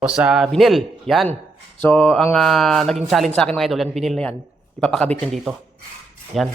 O sa vinyl, yan. So, ang ah, naging challenge sa akin mga idol, yan vinyl na yan, ipapakabit yan dito. Yan.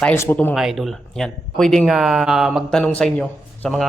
Tiles po ito mga idol. Yan. Pwedeng ah, magtanong sa inyo, sa mga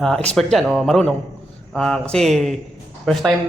ah, expert dyan o marunong. Ah, kasi first time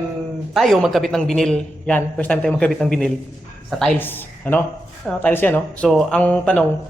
tayo magkabit ng vinyl. Yan. First time tayo magkabit ng vinyl sa tiles. Ano? Ah, tiles yan, no? So, ang tanong,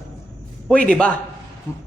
pwede ba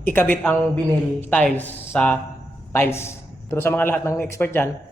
ikabit ang vinyl tiles sa tiles? Pero sa mga lahat ng expert dyan,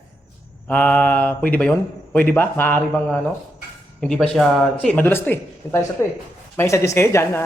Ah, pwede ba 'yon? Pwede ba? Maaari bang ano? Hindi ba siya kasi madulas 'to eh. Yung tiles na 'to eh. May suggest kayo diyan na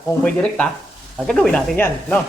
kung pwede rekta, ah, gagawin natin 'yan, no?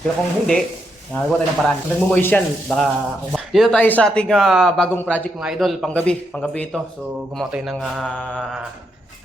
Pero kung hindi, uh, tayo ng paraan. Kung nagmumoist yan, baka... Dito tayo sa ating ah, bagong project mga idol, panggabi. Panggabi ito. So, gumawa tayo ng ah,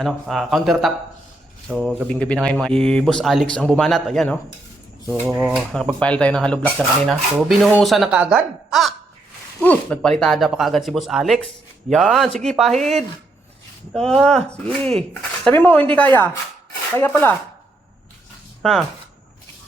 ano, ah, countertop. So, gabing-gabi na ngayon mga... Si Boss Alex ang bumanat. Ayan, no? So, nakapag-file tayo ng hollow block ng kanina. So, binuhusan na kaagad. Ah! Uh, nagpalitada pa kaagad si Boss Alex. Yan, sige, pahid. Ah, sige. Sabi mo, hindi kaya. Kaya pala. Ha?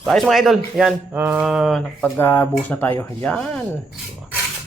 So, ayos mga idol. Yan. Ah, nakapag-buhos na tayo. Yan. So,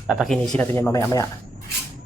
tatakinisin natin yan mamaya-maya.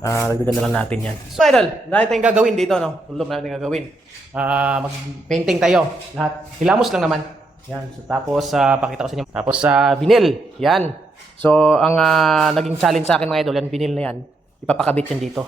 Ah, dagdagan na lang natin yan. So, idol, dahil tayong gagawin dito, no? Tulog na natin gagawin. Ah, mag-painting tayo. Lahat. Hilamos lang naman. Yan. So, tapos, ah, pakita ko sa inyo. Tapos, sa vinyl. Yan. So, ang ah, naging challenge sa akin mga idol, yan, vinyl na yan. Ipapakabit yan dito.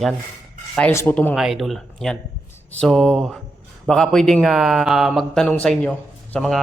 Yan. Tiles po ito mga idol. Yan. So, baka pwedeng ah, magtanong sa inyo, sa mga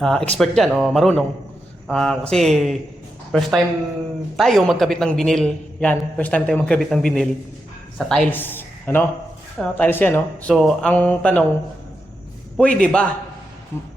ah, expert dyan o marunong. Ah, kasi, first time tayo magkabit ng vinyl. Yan. First time tayo magkabit ng vinyl sa tiles. Ano? Ah, tiles yan, no? So, ang tanong, pwede ba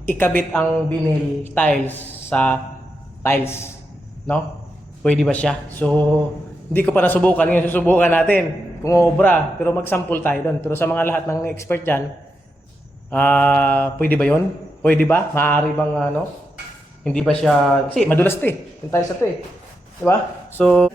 ikabit ang vinyl tiles sa tiles, no? Pwede ba siya? So, hindi ko pa nasubukan. Ngayon, susubukan natin kung obra. Pero mag-sample tayo doon. Pero sa mga lahat ng expert dyan, ah pwede ba yon? Pwede ba? Maaari bang ano? Hindi ba siya... Kasi madulas to eh. Yung tiles to eh. Di ba? So,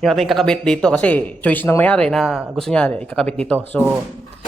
yung ating kakabit dito kasi choice ng mayari na gusto niya ikakabit dito. So,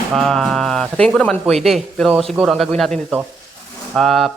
ah sa tingin ko naman pwede. Pero siguro ang gagawin natin dito, ah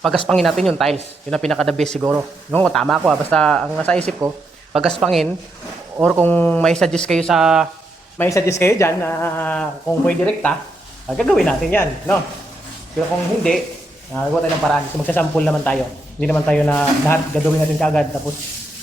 pagaspangin natin yung tiles. Yun ang pinaka the best siguro. No, tama ako ah. Basta ang nasa isip ko, pagaspangin or kung may suggest kayo sa may suggest kayo diyan na kung pwede rekta, ah, gagawin natin 'yan, no? Pero kung hindi, uh, tayo ng paraan. Kasi magsasample naman tayo. Hindi naman tayo na lahat gagawin natin kagad. Tapos,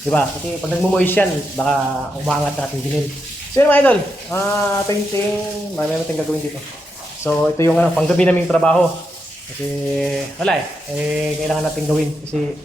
di ba? Kasi pag nagmumoist yan, baka umangat sa ating vinil. So yun mga idol, ah, painting, marami natin gagawin dito. So ito yung ano, panggabi naming trabaho. Kasi wala eh, eh kailangan natin gawin kasi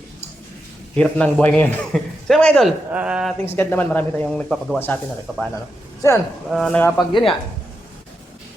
hirap ng buhay ngayon. so yun mga idol, ah, thanks God naman marami tayong nagpapagawa sa atin na paano no. So yan, ah, nakapag yun nga,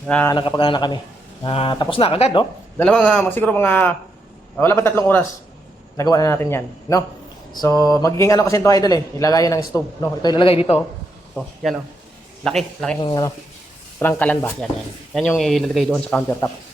na nakapag na kami. Ah, tapos na kagad, no? Dalawang, uh, siguro mga, ah, wala pa tatlong oras, nagawa na natin yan, no? So, magiging ano kasi ito idol eh, ilagay ng stove, no? Ito ilalagay dito, ito, yan, oh. Laki, laking ano, parang kalan ba? Yan, yan. Yan yung ilalagay doon sa countertop.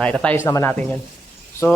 Ah, itatiles naman natin yan. So,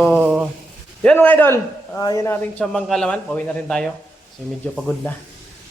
yan mga idol, ah, yan ang ating tsambang kalaman, pauwi na rin tayo. Kasi medyo pagod na.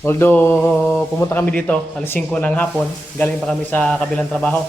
Although, pumunta kami dito, alas 5 ng hapon, galing pa kami sa kabilang trabaho.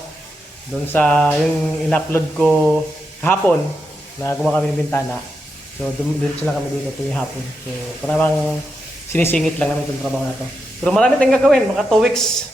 Doon sa yung in-upload ko kahapon na gumawa kami ng bintana. So, dum- diretso lang kami dito tuwing hapon. So, parang sinisingit lang namin itong trabaho na to. Pero marami tayong gagawin, mga 2 weeks.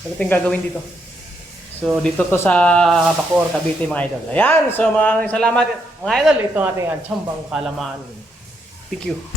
Marami tayong gagawin dito. So, dito to sa Bacoor, Cavite mga idol. Ayan, so maraming salamat mga idol. Ito ang ating tsambang kalaman. Thank you.